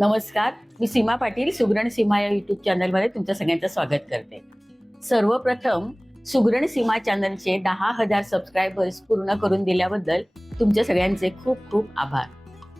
नमस्कार मी सीमा पाटील सुगरण सीमा या युट्यूब चॅनलमध्ये तुमच्या सगळ्यांचं स्वागत करते. सर्वप्रथम सुगरण सीमा चॅनलचे दहा हजार सबस्क्रायबर्स पूर्ण करून दिल्याबद्दल तुमच्या सगळ्यांचे खूप खूप आभार.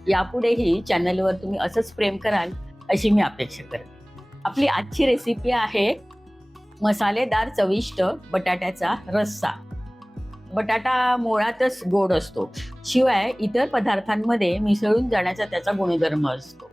यापुढेही चॅनलवर तुम्ही असंच प्रेम कराल अशी मी अपेक्षा करते. आपली आजची रेसिपी आहे मसालेदार चविष्ट बटाट्याचा रस्सा. बटाटा मुळातच गोड असतो. शिवाय इतर पदार्थांमध्ये मिसळून जाण्याचा त्याचा गुणधर्म असतो.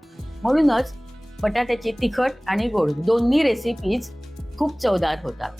म्हणूनच बटाट्याची तिखट आणि गोड दोन्ही रेसिपीज खूप चवदार होतात.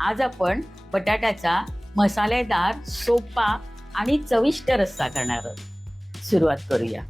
आज आपण बटाट्याचा मसालेदार सोपा आणि चविष्ट रस्सा करणार आहोत. सुरुवात करूया.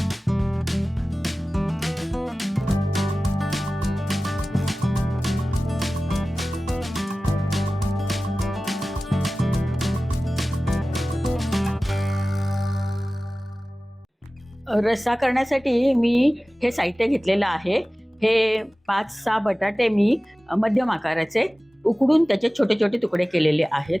रस्सा करण्यासाठी मी हे साहित्य घेतलेलं आहे. हे पाच सहा बटाटे मी मध्यम आकाराचे उकडून त्याचे छोटे छोटे तुकडे केलेले आहेत.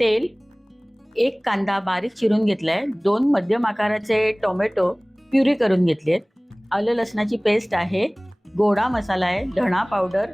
तेल एक कांदा बारीक चिरून घेतला आहे दोन मध्यम आकाराचे टोमॅटो प्युरी करून घेतले आहेत आलं लसणाची पेस्ट आहे. गोडा मसाला आहे. धणा पावडर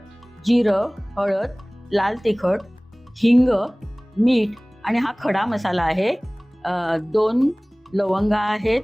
जिरं हळद लाल तिखट हिंग मीठ आणि हा खडा मसाला आहे. दोन लवंगा आहेत.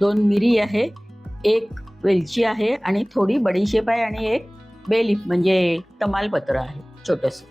दोन मिरी आहे एक वेलची आहे आणि थोडी बडीशेप आहे आणि एक बेलीफ म्हणजे तमालपत्र आहे छोटस.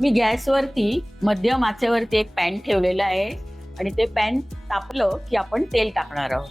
मी गॅसवरती मध्यम आचेवरती एक पॅन ठेवलेलं आहे आणि ते पॅन तापलं की आपण तेल टाकणार आहोत.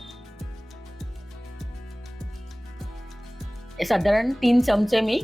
साधारण तीन चमचे मी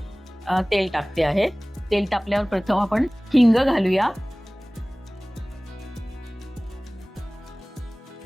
तेल टाकते आहे. तेल तापल्यावर प्रथम आपण हिंग घालूया.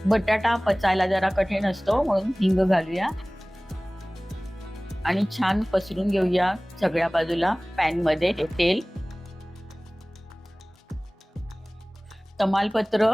बटाटा पचायला जरा कठीण असतो म्हणून हिंग घालूया. आणि छान पसरून घेऊया सगळ्या बाजूला पॅनमध्ये हे तेल. तमालपत्र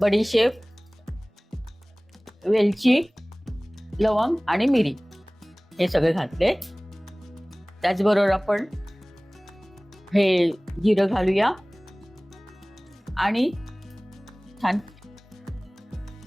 बडीशेप वेलची लवंग आणि मिरी हे सगळे घातले. त्याचबरोबर आपण हे जिरं घालूया. आणि छान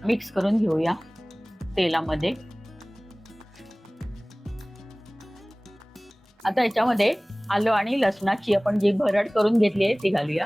मिक्स करून घेऊया तेलामध्ये. आता याच्यामध्ये आलं आणि लसणाची आपण जी भरड करून घेतली आहे ती घालूया.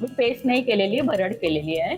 मी पेस्ट नाही केलेली भरड केलेली आहे.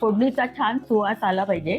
फोडणीचा छान सुवास आला पाहिजे.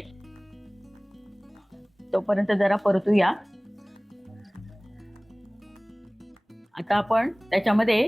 तोपर्यंत जरा परतूया. आता आपण त्याच्यामध्ये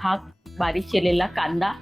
हा बारीक चिरलेला कांदा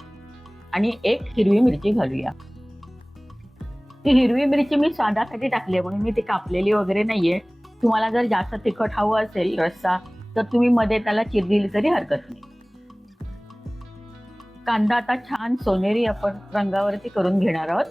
आणि एक हिरवी मिरची घालूया. ती हिरवी मिरची मी स्वादासाठी टाकली आहे म्हणून मी ती कापलेली वगैरे नाहीये. तुम्हाला जर जास्त तिखट हवं असेल रस्सा तर तुम्ही मध्ये त्याला चिर दिली तरी हरकत नाही. कांदा आता छान सोनेरी आपण रंगावरती करून घेणार आहोत.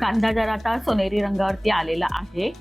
कांदा जर आता सोनेरी रंगावरती आलेला आहे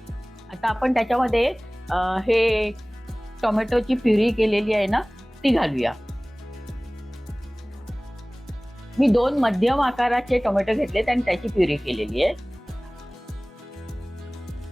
आता आपण त्याच्यामध्ये हे टोमॅटोची प्युरी केलेली आहे ना ती घालूया. मी दोन मध्यम आकाराचे टोमॅटो घेतलेत आणि त्याची प्युरी केलेली आहे.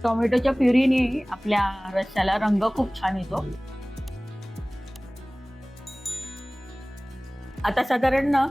टोमॅटोच्या प्युरीने आपल्या रस्त्याला रंग खूप छान येतो. आता साधारण ना,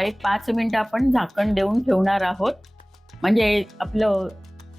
एक पाच मिनिटं आपण झाकण देऊन ठेवणार आहोत. म्हणजे आपलं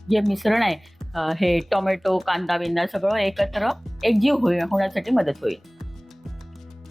जे मिश्रण आहे हे टोमॅटो कांदा बिंदा सगळं एकत्र एकजीव होई होण्यासाठी मदत होईल.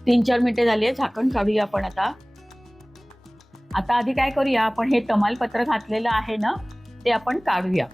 तीन चार मिनिटे झाली आहे झाकण काढूया आपण आता. आता आधी काय करूया आपण हे तमालपत्र घातलेलं आहे ना ते आपण काढूया.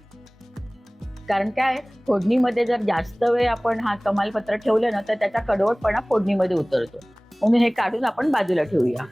कारण काय फोडणीमध्ये जर जास्त वेळ आपण हा तमालपत्र ठेवलं ना तर त्याचा कडवटपणा फोडणीमध्ये उतरतो. म्हणून हे काढून आपण बाजूला ठेवूया.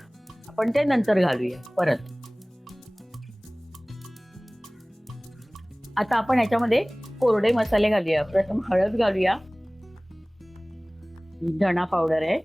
आपण ते नंतर घालूया परत. आता आपण याच्यामध्ये कोरडे मसाले घालूया. प्रथम हळद घालूया. धणा पावडर आहे.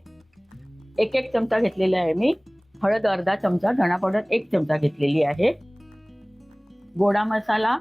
एक एक चमचा घेतलेला आहे मी. हळद अर्धा चमचा धणा पावडर एक चमचा घेतलेली आहे. गोडा मसाला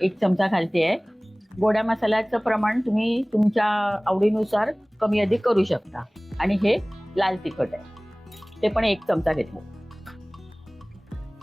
एक चमचा घालते आहे. गोड्या मसाल्याचं प्रमाण तुम्ही तुमच्या आवडीनुसार कमी अधिक करू शकता. आणि हे लाल तिखट आहे. ते पण एक चमचा घेतलं.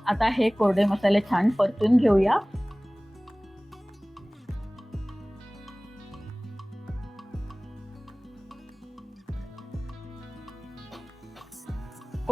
आता हे कोरडे मसाले छान परतून घेऊया.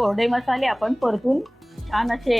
कोरडे मसाले आपण परतून छान असे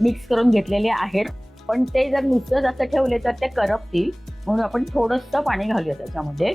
मिक्स करून घेतलेले आहेत. पण ते जर नुसतंच असं ठेवले तर ते करपतील. म्हणून आपण थोडंसं पाणी घालूया त्याच्यामध्ये.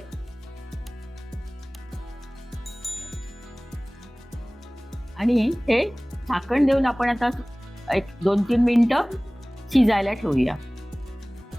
आणि हे झाकण देऊन आपण आता एक दोन तीन मिनटं शिजायला ठेवूया.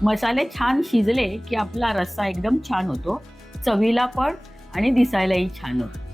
मसाले छान शिजले की आपला रस्सा एकदम छान होतो. चवीला पण आणि दिसायलाही छान होतो.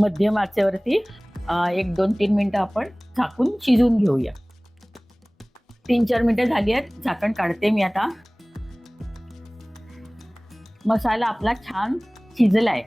मध्यम आचेवरती एक दोन तीन मिनिटं आपण झाकून शिजून घेऊया. तीन चार मिनिटं झाली आहेत झाकण काढते मी आता. मसाला आपला छान शिजलाय.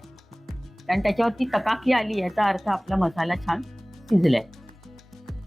कारण त्याच्यावरती तकाकी आली याचा अर्थ आपला मसाला छान शिजलाय.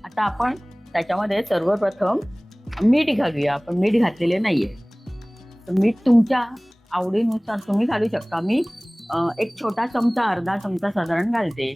आता आपण त्याच्यामध्ये सर्वप्रथम मीठ घालूया. आपण मीठ घातलेले नाहीये. तर मीठ तुमच्या आवडीनुसार तुम्ही घालू शकता. मी एक छोटा चमचा अर्धा चमचा साधारण घालते.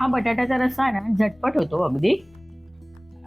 हा बटाट्याचा रस्सा आहे ना झटपट होतो अगदी.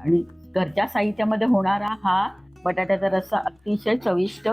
आणि घरच्या साहित्यामध्ये होणारा हा बटाट्याचा रस्सा अतिशय चविष्ट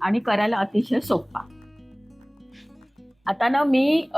आणि करायला अतिशय सोपा. आता ना मी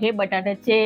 हे बटाट्याचे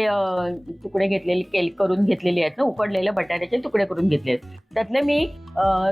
तुकडे घेतलेले केल करून घेतलेले आहेत ना उकडलेले बटाट्याचे तुकडे करून घेतले आहेत त्यातले मी अं,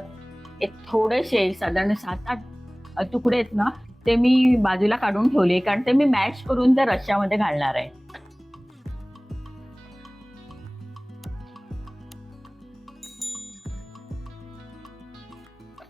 एक थोडेसे साधारण सात आठ तुकडे आहेत ना ते मी बाजूला काढून ठेवले कारण ते मी मॅश करून त्या रश्श्यामध्ये घालणार आहे.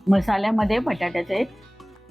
मसाल्यामध्ये बटाट्याचे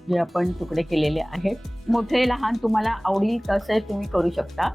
जे आपण तुकडे केलेले आहेत मोठे लहान तुम्हाला आवडील तसे तुम्ही करू शकता.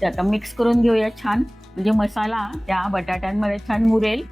ते आता मिक्स करून घेऊया छान. म्हणजे मसाला त्या बटाट्यांमध्ये छान मुरेल.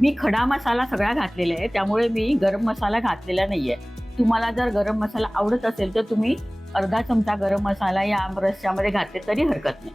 मी खडा मसाला सगळा घातलेला आहे त्यामुळे मी गरम मसाला घातलेला नाहीये. तुम्हाला जर गरम मसाला आवडत असेल तर तुम्ही अर्धा चमचा गरम मसाला या रस्स्यामध्ये घातले तरी हरकत नाही.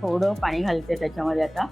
थोडं पाणी घालते त्याच्यामध्ये आता.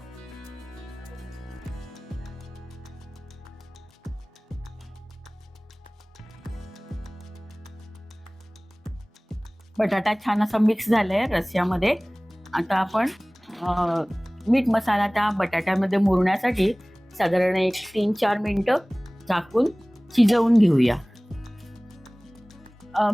बटाटा छान असा मिक्स झालाय रस्स्यामध्ये आता आपण मीठ मसाला त्या बटाट्यामध्ये मुरण्यासाठी साधारण एक तीन चार मिनटं झाकून शिजवून घेऊया.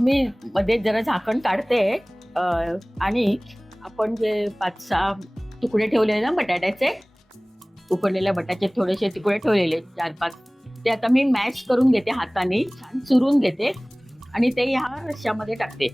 मी मध्ये जरा झाकण काढते. आणि आपण जे पाच सहा तुकडे ठेवले ना बटाट्याचे उकडलेल्या बटाटे थोडेसे तुकडे ठेवलेले चार पाच. ते आता मी मॅश करून घेते हाताने छान चुरून घेते आणि ते ह्या रश्श्यामध्ये टाकते.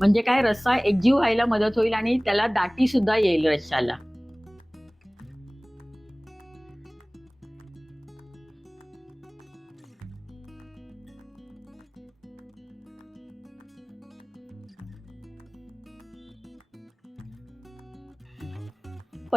म्हणजे काय रस्सा एकजीव व्हायला मदत होईल आणि त्याला दाटी सुद्धा येईल रश्श्याला.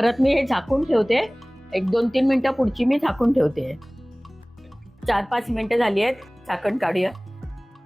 परत मी हे झाकून ठेवते. एक दोन तीन मिनटं पुढची मी झाकून ठेवते. चार पाच मिनटं झाली आहेत झाकण काढूया.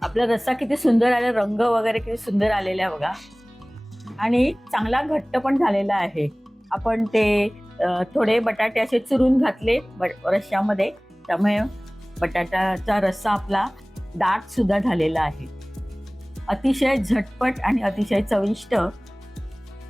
आपला रस्सा किती सुंदर आला रंग वगैरे किती सुंदर आलेला आहे बघा. आणि चांगला घट्ट पण झालेला आहे. आपण ते थोडे बटाटे असे चुरून घातले बट रश्श्यामध्ये. त्यामुळे बटाट्याचा रस्सा आपला दाट सुद्धा झालेला आहे. अतिशय झटपट आणि अतिशय चविष्ट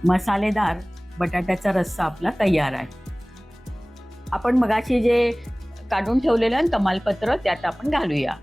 मसालेदार बटाट्याचा रस्सा आपला तयार आहे. आपण मगाशी जे काढून ठेवलेलं तमालपत्र त्यात आपण घालूया.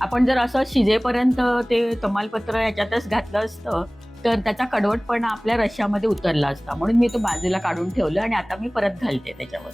आपण जर असं शिजेपर्यंत ते तमालपत्र याच्यातच घातलं असतं तर त्याचा कडवटपणा आपल्या रश्यामध्ये उतरला असता. म्हणून मी तो बाजूला काढून ठेवलं आणि आता मी परत घालते त्याच्यावर.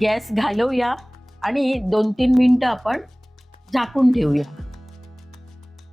गॅस घालवूया आणि दोन तीन मिनटं आपण झाकून ठेवूया.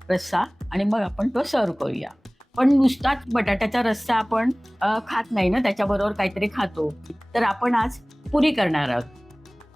रस्सा आणि मग आपण तो सर्व करूया. पण नुसताच बटाट्याचा रस्सा आपण खात नाही ना त्याच्याबरोबर काहीतरी खातो. तर आपण आज पुरी करणार आहोत.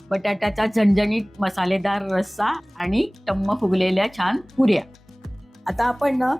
बटाट्याचा झणझणीत मसालेदार रस्सा आणि टम्म फुगलेल्या छान पुऱ्या. आता आपण ना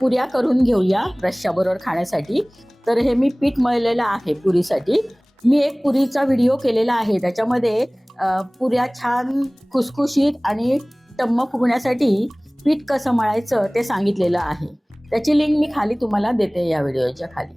पुऱ्या करून घेऊया रश्श्याबरोबर खाण्यासाठी. तर हे मी पीठ मळलेलं आहे पुरीसाठी. मी एक पुरीचा व्हिडिओ केलेला आहे. त्याच्यामध्ये पुऱ्या छान खुसखुशीत आणि टम्म फुगण्यासाठी पीठ कसं मळायचं ते सांगितलेलं आहे. त्याची लिंक मी खाली तुम्हाला देते या व्हिडिओच्या खाली.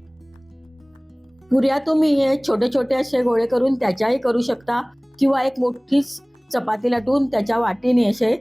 पुऱ्या तुम्ही हे छोटे छोटे असे गोळे करून त्याच्याही करू शकता किंवा एक मोठीच चपाती लाटून त्याच्या वाटीने असे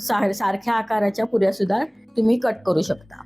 सारख्या आकाराच्या पुऱ्या सुद्धा तुम्ही कट करू शकता.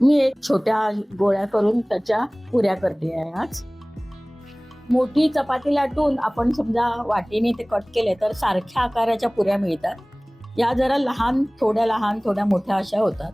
मी एक छोट्या गोळ्या करून त्याच्या पुऱ्या करते आहे आज. मोठी चपाती लाटून आपण समजा वाटीने ते कट केले तर सारख्या आकाराच्या पुऱ्या मिळतात. या जरा लहान थोड्या लहान थोड्या मोठ्या अशा होतात.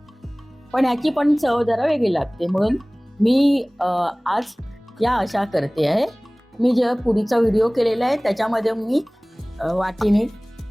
पण याची पण चव जरा वेगळी लागते. म्हणून मी आज या अशा करते आहे. मी जे पुरीचा व्हिडिओ केलेला आहे त्याच्यामध्ये मी वाटीने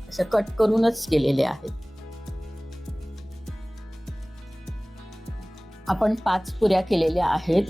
असं कट करूनच केलेले आहेत आपण पाच पुऱ्या केलेल्या आहेत.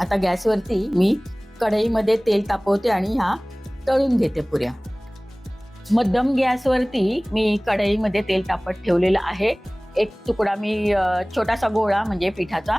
आता गॅसवरती मी कढईमध्ये तेल तापवते आणि ह्या तळून घेते पुऱ्या. मध्यम गॅसवरती मी कढईमध्ये तेल तापत ठेवलेलं आहे. एक तुकडा मी छोटासा गोळा म्हणजे पिठाचा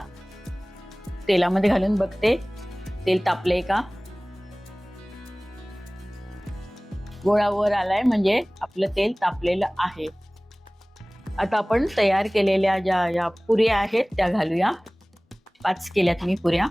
तेलामध्ये घालून बघते. तेल तापले का? गोळा वर आलाय म्हणजे आपलं तेल तापलेलं आहे. आता आपण तयार केलेल्या ज्या या पुऱ्या आहेत त्या घालूया. पाच केल्यात मी पुऱ्या.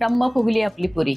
टम्म फुगली आपली पुरी.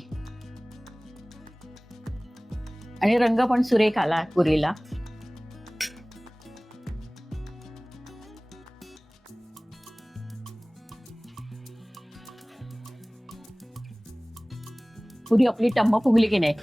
आणि रंग पण सुरेख आला पुरीला. पुरी आपली टम्म फुगली की नाही?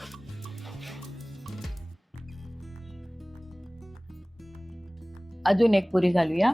अजून एक पुरी घालूया.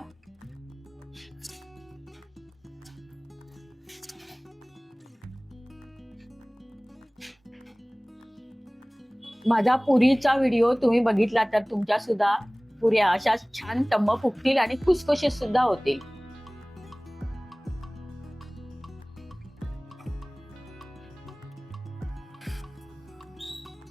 माझा पुरीचा व्हिडिओ तुम्ही बघितला तर तुमच्या सुद्धा पुऱ्या अशा छान टम्म फुगतील आणि खुसखुशीत सुद्धा होतील.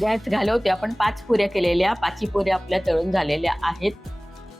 गॅस घालवते. आपण पाच पुऱ्या केलेल्या पाचही पुऱ्या आपल्या तळून झालेल्या आहेत.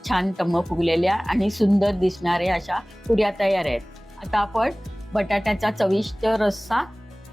छान टम्म फुगलेल्या आणि सुंदर दिसणाऱ्या अशा पुऱ्या तयार आहेत. आता आपण बटाट्याचा चविष्ट रस्सा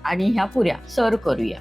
आणि ह्या पुऱ्या सर्व करूया.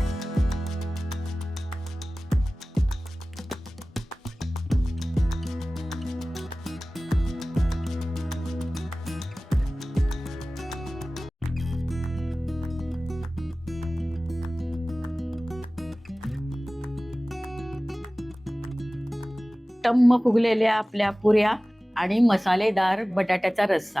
टम्म फुगलेल्या आपल्या पुऱ्या आणि मसालेदार बटाट्याचा रस्सा.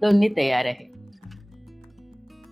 दोन्ही तयार आहे.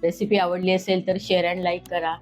रेसिपी आवडली असेल तर शेअर अँड लाईक करा.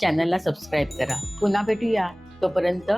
चॅनलला सबस्क्राईब करा. पुन्हा भेटूया. तोपर्यंत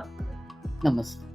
नमस्कार.